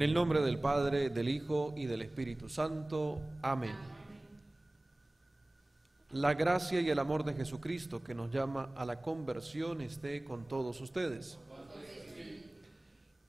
En el nombre del Padre, del Hijo y del Espíritu Santo. Amén. La gracia y el amor de Jesucristo que nos llama a la conversión esté con todos ustedes.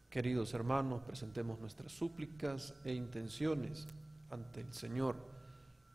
Queridos hermanos, presentemos nuestras súplicas e intenciones ante el Señor,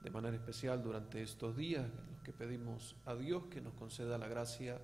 de manera especial durante estos días en los que pedimos a Dios que nos conceda la gracia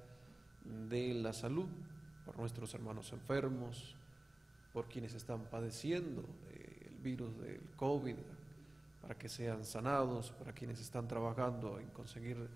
de la salud por nuestros hermanos enfermos, por quienes están padeciendo eh, el virus del COVID, para que sean sanados, para quienes están trabajando en conseguir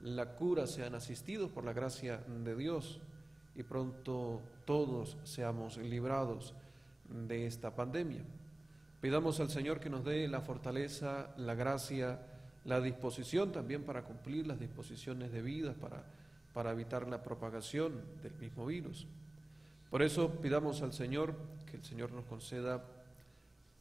la cura, sean asistidos por la gracia de Dios y pronto todos seamos librados de esta pandemia. Pidamos al Señor que nos dé la fortaleza, la gracia, la disposición también para cumplir las disposiciones debidas para, para evitar la propagación del mismo virus. Por eso pidamos al Señor que el Señor nos conceda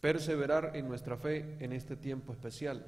perseverar en nuestra fe en este tiempo especial.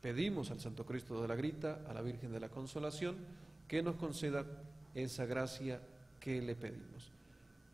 Pedimos al Santo Cristo de la Grita, a la Virgen de la Consolación, que nos conceda esa gracia que le pedimos.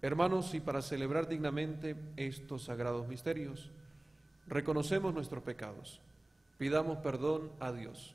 Hermanos, y para celebrar dignamente estos sagrados misterios, reconocemos nuestros pecados, pidamos perdón a Dios.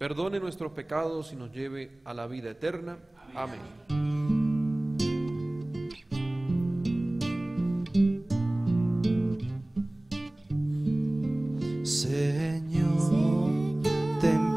perdone nuestros pecados y nos lleve a la vida eterna. Amén.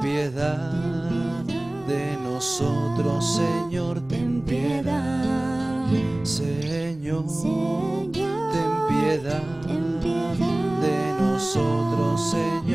Piedad de nosotros, Señor, ten piedad. Señor, ten piedad de nosotros, Señor.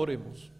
Oremos.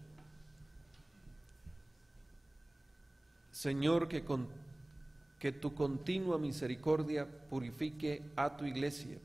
Señor, que, con- que tu continua misericordia purifique a tu iglesia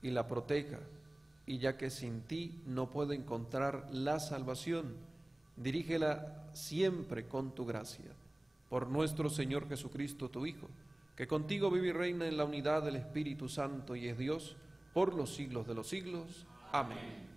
y la proteja, y ya que sin ti no puede encontrar la salvación, dirígela siempre con tu gracia. Por nuestro Señor Jesucristo, tu Hijo, que contigo vive y reina en la unidad del Espíritu Santo y es Dios por los siglos de los siglos. Amén.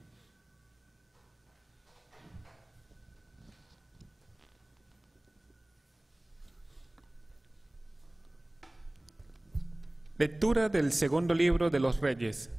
Lectura del segundo libro de los Reyes.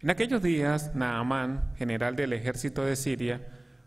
En aquellos días, Naamán, general del ejército de Siria,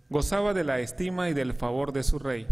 Gozaba de la estima y del favor de su rey,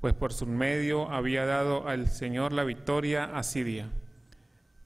pues por su medio había dado al Señor la victoria a Siria.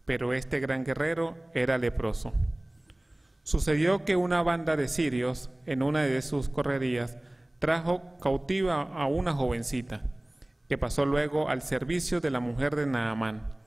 Pero este gran guerrero era leproso. Sucedió que una banda de sirios, en una de sus correrías, trajo cautiva a una jovencita, que pasó luego al servicio de la mujer de Naamán.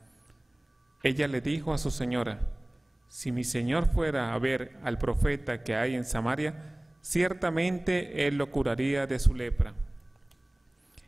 Ella le dijo a su señora, si mi señor fuera a ver al profeta que hay en Samaria, ciertamente él lo curaría de su lepra.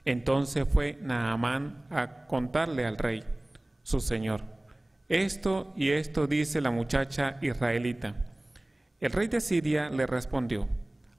Entonces fue Naamán a contarle al rey, su señor, esto y esto dice la muchacha israelita. El rey de Siria le respondió,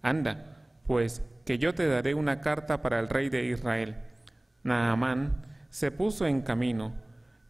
anda, pues que yo te daré una carta para el rey de Israel. Naamán se puso en camino,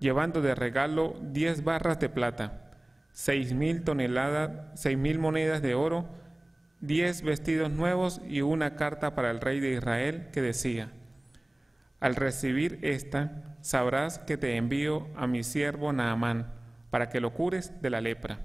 llevando de regalo diez barras de plata, seis mil toneladas, seis mil monedas de oro, diez vestidos nuevos y una carta para el rey de Israel que decía, al recibir esta, sabrás que te envío a mi siervo Naamán, para que lo cures de la lepra.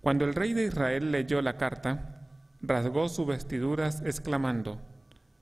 Cuando el rey de Israel leyó la carta, rasgó sus vestiduras exclamando,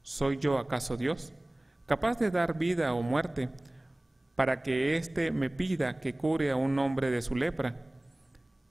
¿Soy yo acaso Dios, capaz de dar vida o muerte, para que éste me pida que cure a un hombre de su lepra?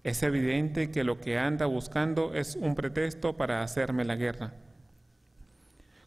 Es evidente que lo que anda buscando es un pretexto para hacerme la guerra.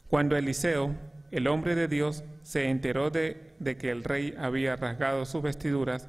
Cuando Eliseo, el hombre de Dios, se enteró de, que el rey había rasgado sus vestiduras,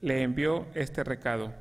le envió este recado.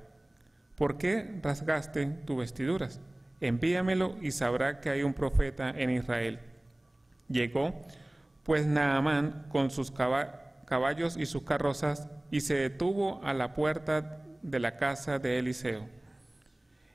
¿Por qué rasgaste tus vestiduras? envíamelo y sabrá que hay un profeta en Israel. Llegó pues Naamán con sus caballos y sus carrozas y se detuvo a la puerta de la casa de Eliseo.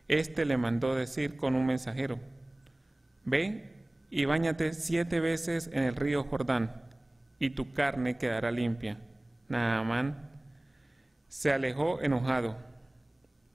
Este le mandó decir con un mensajero, ve y báñate siete veces en el río Jordán, y tu carne quedará limpia. Naamán se alejó enojado,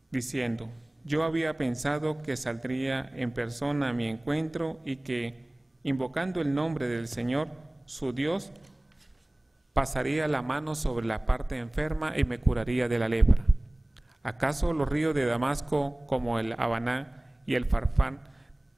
diciendo, yo había pensado que saldría en persona a mi encuentro y que, invocando el nombre del Señor, su Dios, pasaría la mano sobre la parte enferma y me curaría de la lepra. ¿Acaso los ríos de Damasco, como el Habaná y el Farfán,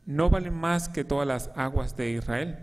no valen más que todas las aguas de Israel?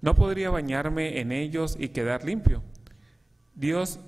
¿No podría bañarme en ellos y quedar limpio? Dios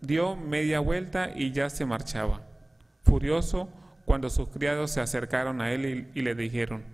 dio media vuelta y ya se marchaba. Furioso, cuando sus criados se acercaron a él y, le dijeron,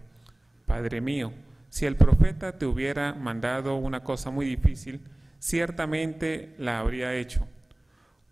Padre mío, si el profeta te hubiera mandado una cosa muy difícil, ciertamente la habría hecho.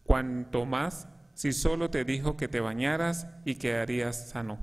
Cuanto más si solo te dijo que te bañaras y quedarías sano.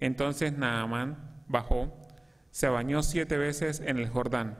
Entonces Naamán bajó, se bañó siete veces en el Jordán,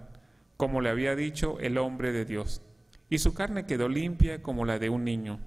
como le había dicho el hombre de Dios, y su carne quedó limpia como la de un niño.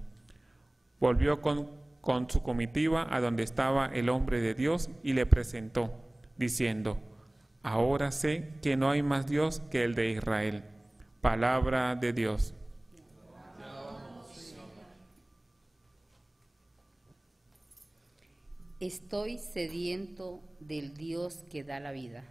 Volvió con con su comitiva a donde estaba el hombre de Dios y le presentó, diciendo, Ahora sé que no hay más Dios que el de Israel. Palabra de Dios. Estoy sediento del Dios que da la vida.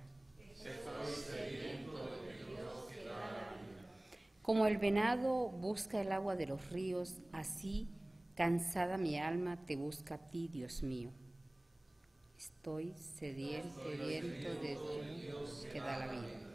Como el venado busca el agua de los ríos, así Cansada mi alma te busca a ti, Dios mío. Estoy sediento, sediento de Dios que da la vida.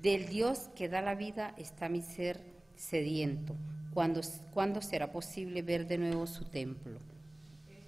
Del Dios que da la vida está mi ser sediento. ¿Cuándo, ¿cuándo será posible ver de nuevo su templo?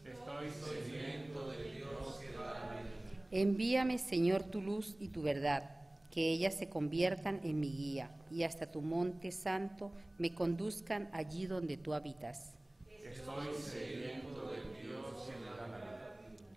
Estoy sediento del Dios que da la vida. Envíame, Señor, tu luz y tu verdad, que ellas se conviertan en mi guía y hasta tu monte santo me conduzcan allí donde tú habitas.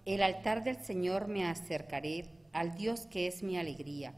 El altar del Señor me acercaré al Dios que es mi alegría,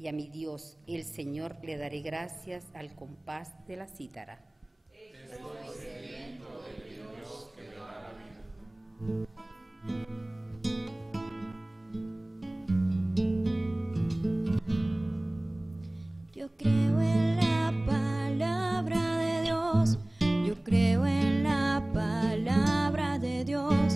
y a mi Dios, el Señor, le daré gracias al compás de la cítara.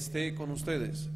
Esté con ustedes.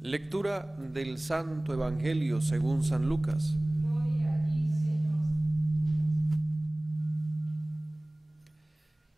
Lectura del Santo Evangelio según San Lucas.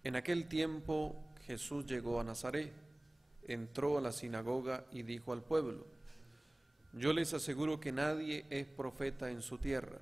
En aquel tiempo Jesús llegó a Nazaret, entró a la sinagoga y dijo al pueblo, yo les aseguro que nadie es profeta en su tierra.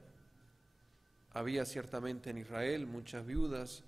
Había ciertamente en Israel muchas viudas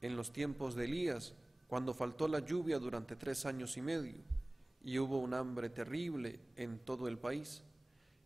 en los tiempos de Elías, cuando faltó la lluvia durante tres años y medio, y hubo un hambre terrible en todo el país.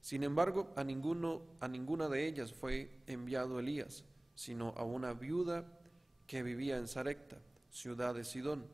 Sin embargo, a, ninguno, a ninguna de ellas fue enviado Elías, sino a una viuda que vivía en Sarepta, ciudad de Sidón.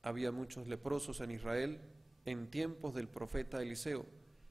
Había muchos leprosos en Israel en tiempos del profeta Eliseo.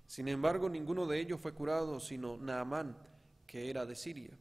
Sin embargo, ninguno de ellos fue curado, sino Naamán, que era de Siria.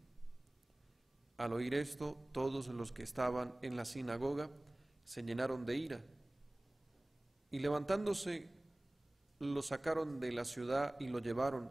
Al oír esto, todos los que estaban en la sinagoga se llenaron de ira y levantándose lo sacaron de la ciudad y lo llevaron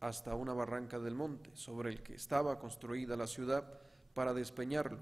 hasta una barranca del monte sobre el que estaba construida la ciudad para despeñarlo.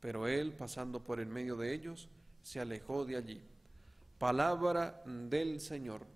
Pero él, pasando por en medio de ellos, se alejó de allí. Palabra del Señor.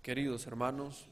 Queridos hermanos,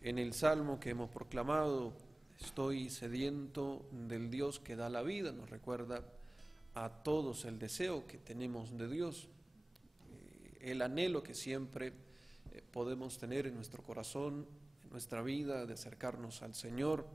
en el salmo que hemos proclamado, estoy sediento del Dios que da la vida, nos recuerda a todos el deseo que tenemos de Dios, eh, el anhelo que siempre eh, podemos tener en nuestro corazón, en nuestra vida, de acercarnos al Señor,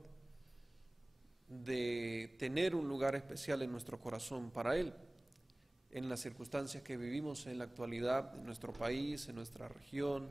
de tener un lugar especial en nuestro corazón para Él. En las circunstancias que vivimos en la actualidad en nuestro país, en nuestra región,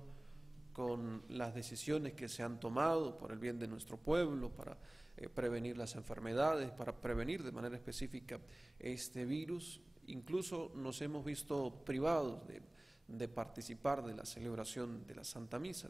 con las decisiones que se han tomado por el bien de nuestro pueblo, para eh, prevenir las enfermedades, para prevenir de manera específica este virus. Incluso nos hemos visto privados de, de participar de la celebración de la Santa Misa.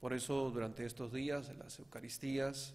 Por eso durante estos días las Eucaristías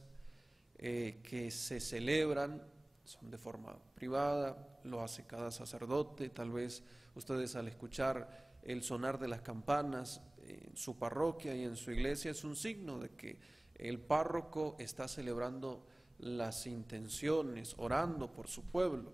eh, que se celebran son de forma privada, lo hace cada sacerdote, tal vez ustedes al escuchar el sonar de las campanas en su parroquia y en su iglesia es un signo de que el párroco está celebrando las intenciones, orando por su pueblo.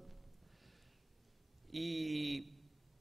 Y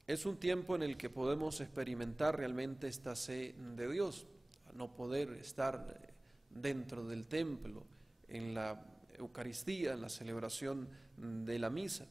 es un tiempo en el que podemos experimentar realmente esta sed de Dios, no poder estar dentro del templo, en la Eucaristía, en la celebración de la misa.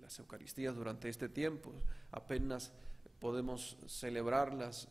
Las Eucaristías durante este tiempo apenas podemos celebrarlas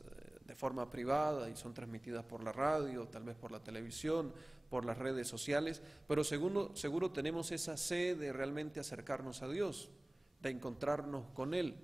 de forma privada y son transmitidas por la radio, tal vez por la televisión, por las redes sociales, pero seguro, seguro tenemos esa sed de realmente acercarnos a Dios, de encontrarnos con Él,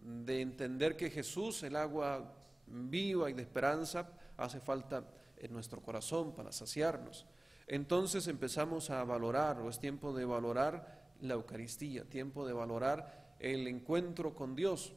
de entender que Jesús, el agua viva y de esperanza, hace falta en nuestro corazón para saciarnos. Entonces empezamos a valorar, o es tiempo de valorar la Eucaristía, tiempo de valorar el encuentro con Dios,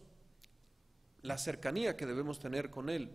la cercanía que debemos tener con Él.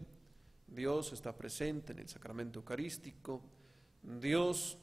Dios está presente en el sacramento eucarístico, Dios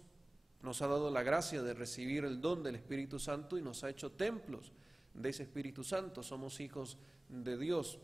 nos ha dado la gracia de recibir el don del Espíritu Santo y nos ha hecho templos de ese Espíritu Santo, somos hijos de Dios.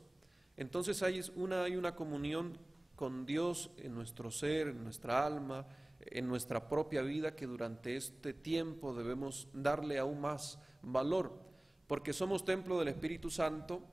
Entonces hay una, hay una comunión con Dios en nuestro ser, en nuestra alma, en nuestra propia vida que durante este tiempo debemos darle aún más valor, porque somos templo del Espíritu Santo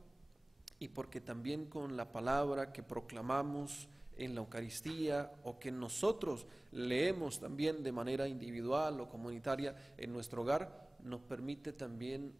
y porque también con la palabra que proclamamos en la Eucaristía o que nosotros leemos también de manera individual o comunitaria en nuestro hogar, nos permite también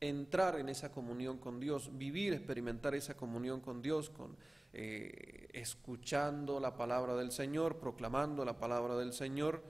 entrar en esa comunión con Dios, vivir, experimentar esa comunión con Dios, con eh, escuchando la palabra del Señor, proclamando la palabra del Señor,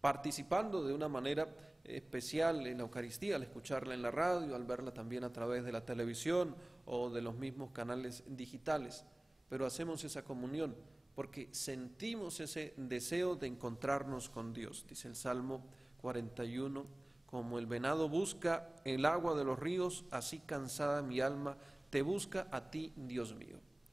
participando de una manera especial en la Eucaristía, al escucharla en la radio, al verla también a través de la televisión o de los mismos canales digitales. Pero hacemos esa comunión porque sentimos ese deseo de encontrarnos con Dios, dice el Salmo 41, como el venado busca el agua de los ríos, así cansada mi alma te busca a ti, Dios mío.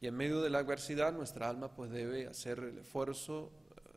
Y en medio de la adversidad nuestra alma pues debe hacer el esfuerzo,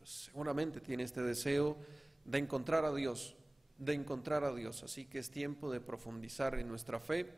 seguramente tiene este deseo de encontrar a Dios, de encontrar a Dios. Así que es tiempo de profundizar en nuestra fe,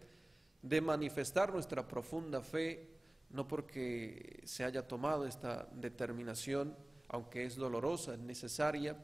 de manifestar nuestra profunda fe, no porque se haya tomado esta determinación, aunque es dolorosa, es necesaria,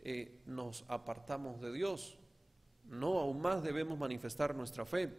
eh, nos apartamos de Dios. No, aún más debemos manifestar nuestra fe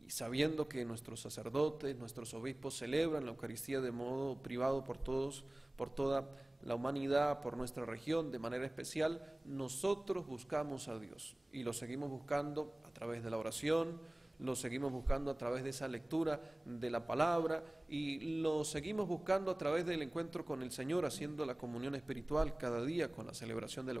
y sabiendo que nuestros sacerdotes, nuestros obispos celebran la Eucaristía de modo privado por todos, por toda la humanidad, por nuestra región, de manera especial, nosotros buscamos a Dios y lo seguimos buscando a través de la oración, lo seguimos buscando a través de esa lectura de la palabra y lo seguimos buscando a través del encuentro con el Señor, haciendo la comunión espiritual cada día con la celebración de la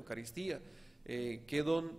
Eucaristía. Eh, qué don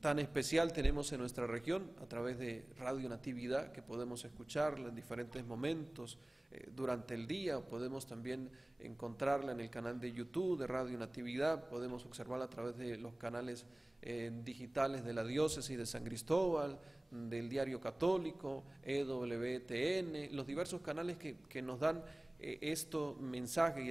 tan especial tenemos en nuestra región a través de Radio Natividad, que podemos escucharla en diferentes momentos eh, durante el día, podemos también encontrarla en el canal de YouTube de Radio Natividad, podemos observarla a través de los canales eh, digitales de la diócesis de San Cristóbal, del Diario Católico, EWTN, los diversos canales que, que nos dan eh, este mensaje y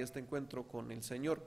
este encuentro con el Señor.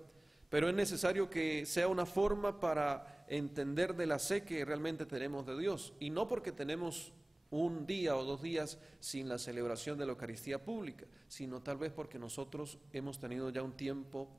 Pero es necesario que sea una forma para entender de la sé que realmente tenemos de Dios. Y no porque tenemos un día o dos días sin la celebración de la Eucaristía pública, sino tal vez porque nosotros hemos tenido ya un tiempo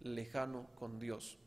lejano con Dios.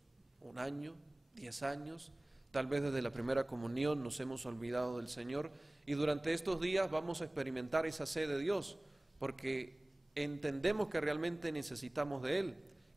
Un año, diez años, tal vez desde la primera comunión nos hemos olvidado del Señor. Y durante estos días vamos a experimentar esa sed de Dios, porque entendemos que realmente necesitamos de Él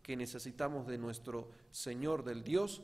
que necesitamos de nuestro Señor, del Dios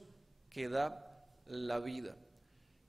que da la vida.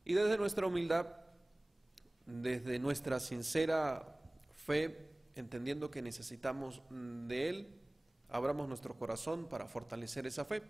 Y desde nuestra humildad, desde nuestra sincera fe, entendiendo que necesitamos de Él, abramos nuestro corazón para fortalecer esa fe,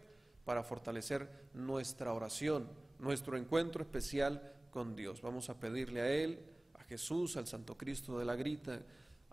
para fortalecer nuestra oración, nuestro encuentro especial con Dios. Vamos a pedirle a Él, a Jesús, al Santo Cristo de la Grita,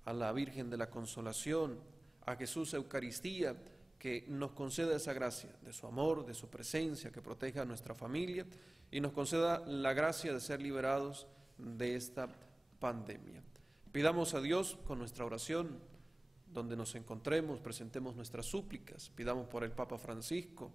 a la Virgen de la Consolación, a Jesús Eucaristía, que nos conceda esa gracia de su amor, de su presencia, que proteja a nuestra familia y nos conceda la gracia de ser liberados de esta pandemia. Pidamos a Dios con nuestra oración, donde nos encontremos, presentemos nuestras súplicas, pidamos por el Papa Francisco,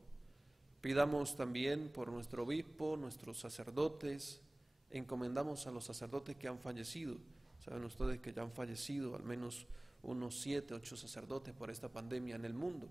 pidamos también por nuestro obispo, nuestros sacerdotes, encomendamos a los sacerdotes que han fallecido. Saben ustedes que ya han fallecido al menos unos siete, ocho sacerdotes por esta pandemia en el mundo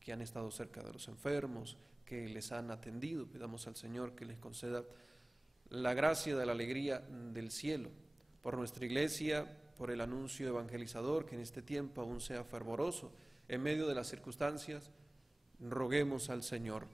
que han estado cerca de los enfermos, que les han atendido. Pidamos al Señor que les conceda la gracia de la alegría del cielo, por nuestra iglesia, por el anuncio evangelizador, que en este tiempo aún sea fervoroso. En medio de las circunstancias, roguemos al Señor.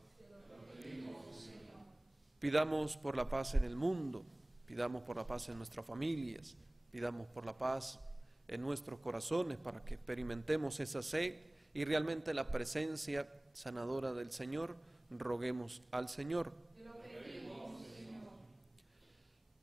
Pidamos por la paz en el mundo, pidamos por la paz en nuestras familias, pidamos por la paz en nuestros corazones para que experimentemos esa sed y realmente la presencia sanadora del Señor, roguemos al Señor.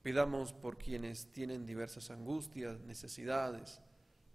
Pidamos por quienes tienen diversas angustias, necesidades,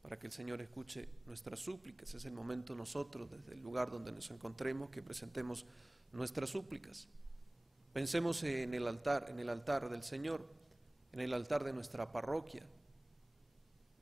para que el Señor escuche nuestras súplicas. Es el momento nosotros, desde el lugar donde nos encontremos, que presentemos nuestras súplicas. Pensemos en el altar, en el altar del Señor, en el altar de nuestra parroquia,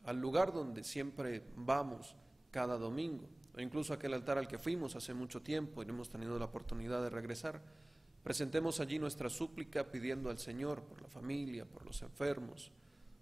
al lugar donde siempre vamos cada domingo o incluso aquel altar al que fuimos hace mucho tiempo y no hemos tenido la oportunidad de regresar. Presentemos allí nuestra súplica pidiendo al Señor por la familia, por los enfermos,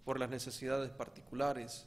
por las necesidades particulares,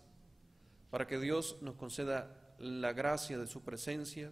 para que Dios nos conceda la gracia de su presencia,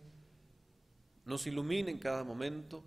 nos ilumine en cada momento,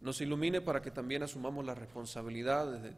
nos ilumine para que también asumamos las responsabilidades de,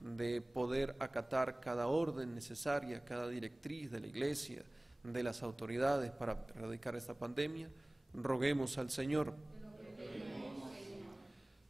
de poder acatar cada orden necesaria, cada directriz de la iglesia, de las autoridades para erradicar esta pandemia, roguemos al Señor.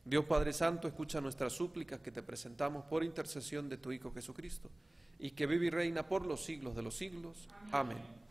Dios Padre Santo, escucha nuestras súplicas que te presentamos por intercesión de tu Hijo Jesucristo, y que vive y reina por los siglos de los siglos. Amén. Amén.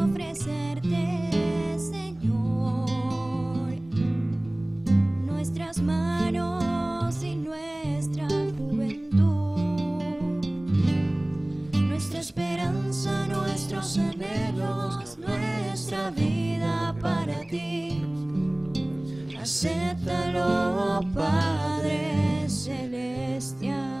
Acéptalo, Padre Celestial,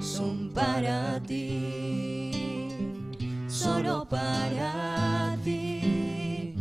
son para ti, solo para ti.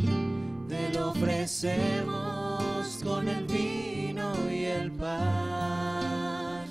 Te lo ofrecemos con el vino y el pan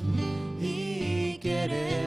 y queremos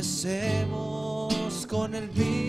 ofrecemos con el vino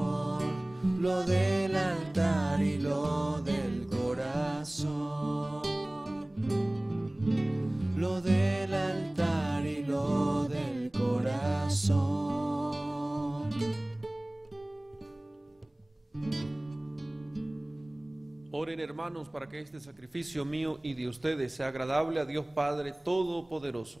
que este sacrificio mío y de ustedes sea agradable a Dios Padre Todopoderoso.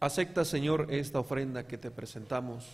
Acepta, Señor, esta ofrenda que te presentamos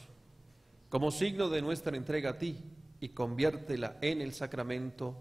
como signo de nuestra entrega a ti y conviértela en el sacramento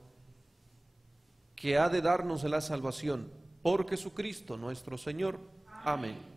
que ha de darnos la salvación por Jesucristo nuestro Señor. Amén.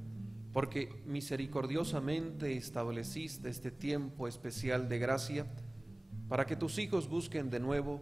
porque misericordiosamente estableciste este tiempo especial de gracia para que tus hijos busquen de nuevo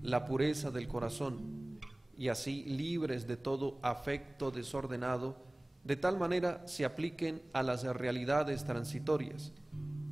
la pureza del corazón y así libres de todo afecto desordenado, de tal manera se apliquen a las realidades transitorias,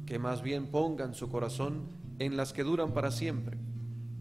que más bien pongan su corazón en las que duran para siempre.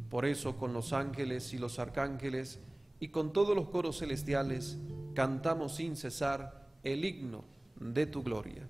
Por eso con los ángeles y los arcángeles y con todos los coros celestiales cantamos sin cesar el himno de tu gloria.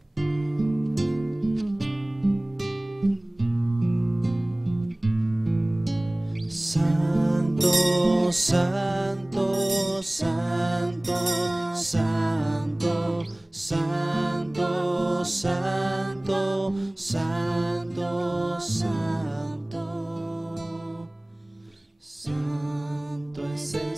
Santo, santo,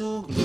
de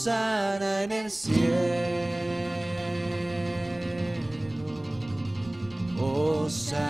Osana en el cielo. Osana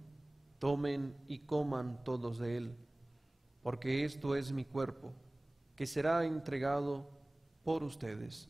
tomen y coman todos de él, porque esto es mi cuerpo, que será entregado por ustedes.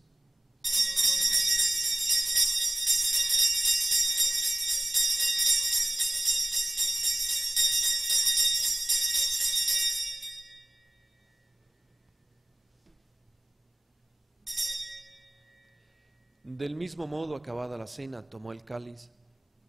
Del mismo modo, acabada la cena, tomó el cáliz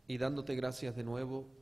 y dándote gracias de nuevo,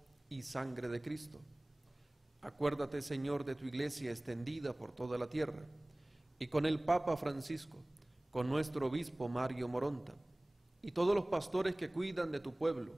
y sangre de Cristo. Acuérdate, Señor, de tu iglesia extendida por toda la tierra, y con el Papa Francisco, con nuestro obispo Mario Moronta, y todos los pastores que cuidan de tu pueblo,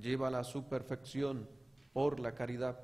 llévala a su perfección por la caridad.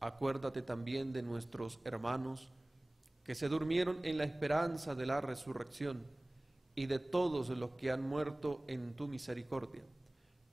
Acuérdate también de nuestros hermanos que se durmieron en la esperanza de la resurrección, y de todos los que han muerto en tu misericordia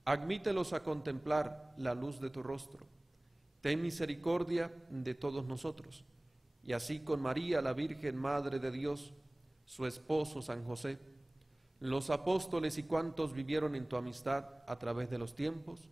Admítelos a contemplar la luz de tu rostro. Ten misericordia de todos nosotros. Y así con María, la Virgen Madre de Dios, su esposo San José, los apóstoles y cuantos vivieron en tu amistad a través de los tiempos,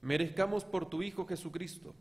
merezcamos por tu Hijo Jesucristo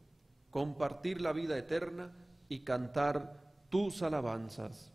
compartir la vida eterna y cantar tus alabanzas.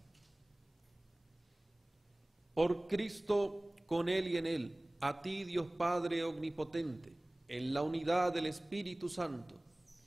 Por Cristo, con Él y en Él a ti, Dios Padre Omnipotente, en la unidad del Espíritu Santo,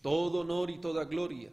todo honor y toda gloria,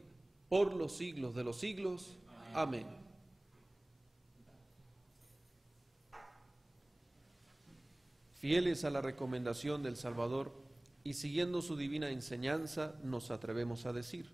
por los siglos de los siglos. Amén. Fieles a la recomendación del Salvador y siguiendo su divina enseñanza, nos atrevemos a decir,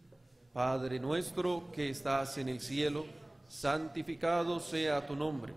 Padre nuestro que estás en el cielo, santificado sea tu nombre,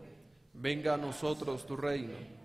venga a nosotros tu reino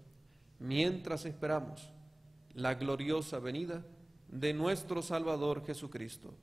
mientras esperamos la gloriosa venida de nuestro Salvador Jesucristo.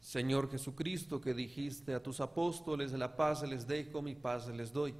Señor Jesucristo, que dijiste a tus apóstoles, la paz les dejo, mi paz les doy.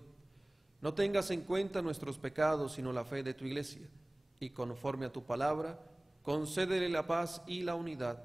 No tengas en cuenta nuestros pecados, sino la fe de tu iglesia, y conforme a tu palabra, concédele la paz y la unidad,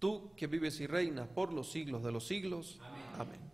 tú que vives y reinas por los siglos de los siglos. Amén.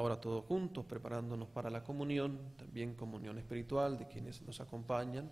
Ahora todos juntos, preparándonos para la comunión, también comunión espiritual de quienes nos acompañan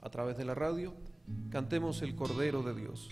a través de la radio, cantemos el Cordero de Dios.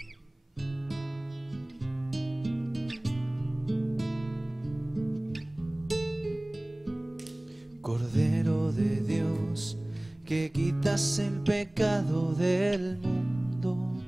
Cordero de Dios, que quitas el pecado del mundo,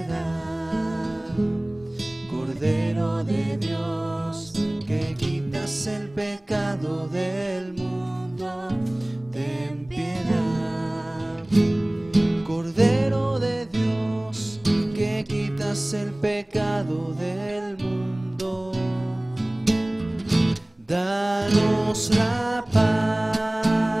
la paz,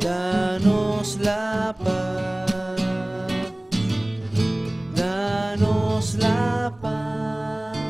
danos la paz, danos la paz.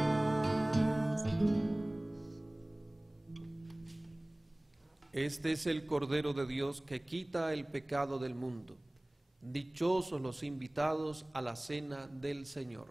Este es el Cordero de Dios que quita el pecado del mundo. Dichosos los invitados a la cena del Señor.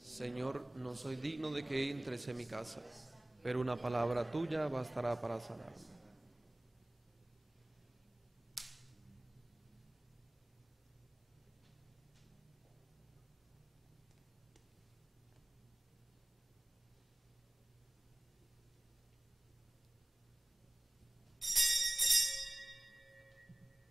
Señor, no soy digno de que entres en mi casa, pero una palabra tuya bastará para sanarme.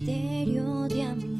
Misterio de amor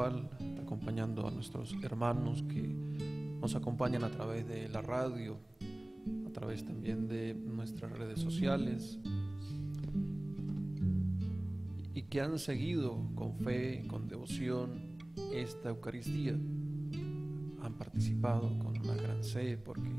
acompañando a nuestros hermanos que nos acompañan a través de la radio, a través también de nuestras redes sociales y que han seguido con fe, con devoción esta Eucaristía. Han participado con una gran sed porque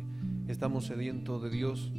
estamos sedientos de Dios.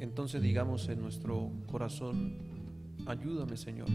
Entonces digamos en nuestro corazón, ayúdame Señor.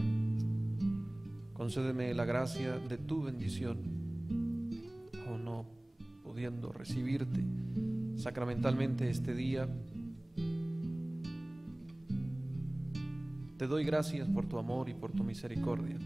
Concédeme la gracia de tu bendición, aún no pudiendo recibirte sacramentalmente este día. Te doy gracias por tu amor y por tu misericordia,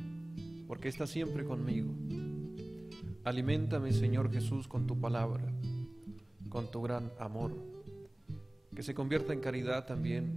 porque estás siempre conmigo. Aliméntame, Señor Jesús, con tu palabra, con tu gran amor. que se convierta en caridad también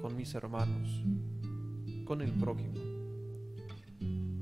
con mis hermanos, con el prójimo.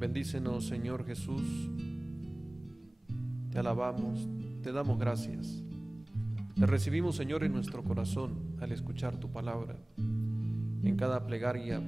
Bendícenos, Señor Jesús. Te alabamos, te damos gracias. Te recibimos, Señor, en nuestro corazón al escuchar tu palabra, en cada plegaria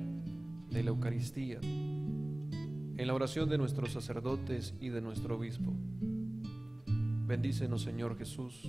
de la Eucaristía, en la oración de nuestros sacerdotes y de nuestro obispo. Bendícenos, Señor Jesús.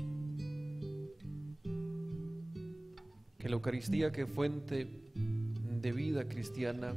Que la Eucaristía, que fuente de vida cristiana,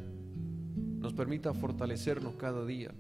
nos permita fortalecernos cada día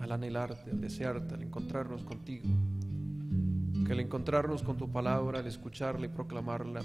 al anhelarte, al desearte, al encontrarnos contigo. Que al encontrarnos con tu palabra, al escucharla y proclamarla,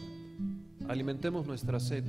alimentemos nuestra sed,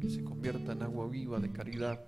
que se convierta en agua viva de caridad,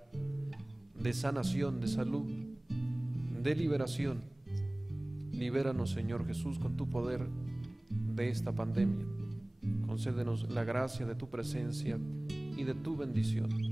de sanación, de salud, de liberación. Libéranos, Señor Jesús, con tu poder de esta pandemia. Concédenos la gracia de tu presencia y de tu bendición.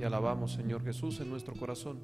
Te alabamos, Señor Jesús, en nuestro corazón,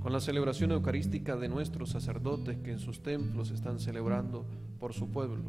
con la celebración eucarística de nuestros sacerdotes que en sus templos están celebrando por su pueblo,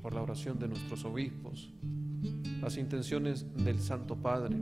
por la oración de nuestros obispos, las intenciones del Santo Padre,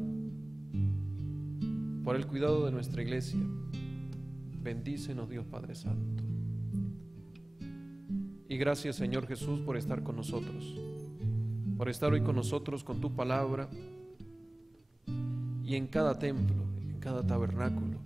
por el cuidado de nuestra iglesia. Bendícenos Dios Padre Santo. Y gracias Señor Jesús por estar con nosotros, por estar hoy con nosotros con tu palabra y en cada templo, en cada tabernáculo,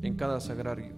en cada sagrario.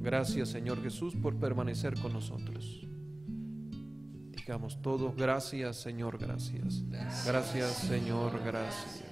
Gracias Señor Jesús por permanecer con nosotros. Digamos todos, gracias Señor, gracias. Gracias Señor, gracias.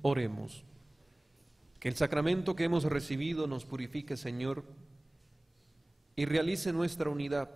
Oremos. Que el sacramento que hemos recibido nos purifique, Señor, y realice nuestra unidad.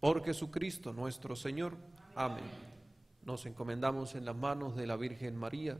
Por Jesucristo nuestro Señor. Amén. Nos encomendamos en las manos de la Virgen María,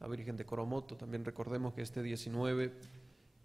la Virgen de Coromoto. También recordemos que este 19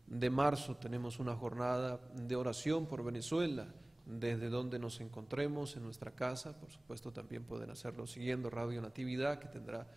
de marzo tenemos una jornada de oración por Venezuela, desde donde nos encontremos en nuestra casa. Por supuesto, también pueden hacerlo siguiendo Radio Natividad, que tendrá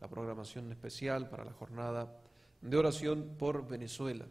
la programación especial para la jornada de oración por Venezuela.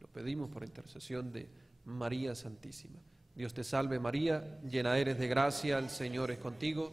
Lo pedimos por intercesión de María Santísima. Dios te salve María, llena eres de gracia, el Señor es contigo.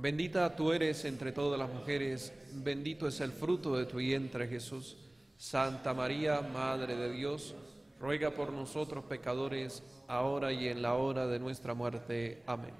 Bendita tú eres entre todas las mujeres, bendito es el fruto de tu vientre Jesús. Santa María, Madre de Dios, ruega por nosotros pecadores, ahora y en la hora de nuestra muerte. Amén.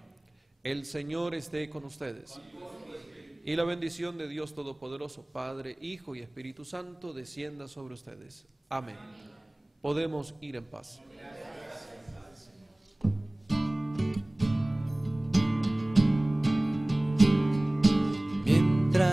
El Señor esté con ustedes. Y la bendición de Dios Todopoderoso, Padre, Hijo y Espíritu Santo, descienda sobre ustedes. Amén. Podemos ir en paz.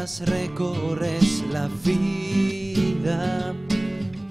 Recorres la vida,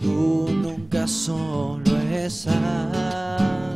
tú nunca solo estás.